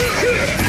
Yeah!